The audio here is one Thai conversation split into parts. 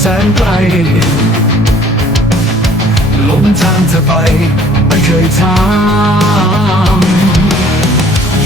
แสนไกลหลงทางเธอไปไม่เคยถาม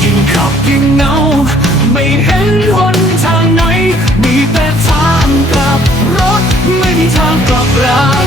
ยิ่งขับยิ่งเงาไม่เห็นหนทางไหน มีแต่ทางกลับรถ ไม่มีทางกลับรัก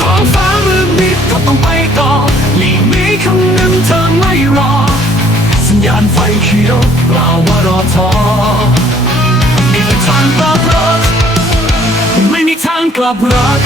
ท้องฟ้ามืดมิดก็ต้องไปต่อหลีกหนีคำนึงเธอไม่รอ สัญญาณไฟเขียวกล่าวว่ารอทอ กับรัก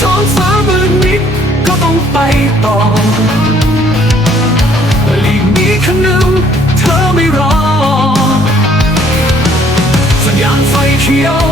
ท้องฟ้ามืดมิดก็ต้องไปต่อหลีกหนีคำนึงเธอไม่รอ สัญญาณไฟเขียว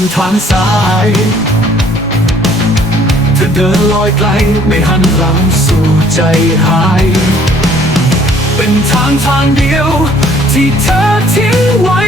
นทางสาย เธอเดินลอยไกลไม่หันหลังสู่ใจหาย เป็นทางทางเดียว ที่เธอทิ้งไว้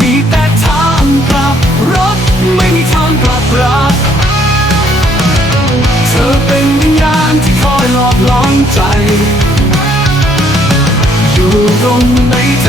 มีแต่ทางกลับรถไม่มีทางกลับรักเธอเป็นวิญญาณที่คอยหลอกล้อนใจ อยู่ตรงไหนเธ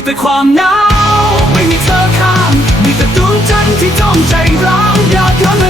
มีแต่ความหนาว ไม่มีเธอข้าง มีแต่ดวงจันทร์ที่จ้องใจร้างอยากย้อน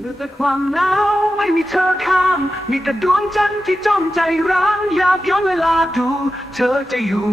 หรือแต่ความหนาวไม่มีเธอข้าม มีแต่ดวงจันทร์ที่จ้องใจร้างอยากย้อนเวลาดู เธอจะอยู่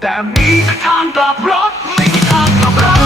แต่มีแต่ทางกลับรถไม่มีทางกลับรถ